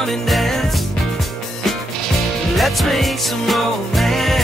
morning dance. Let's make some romance.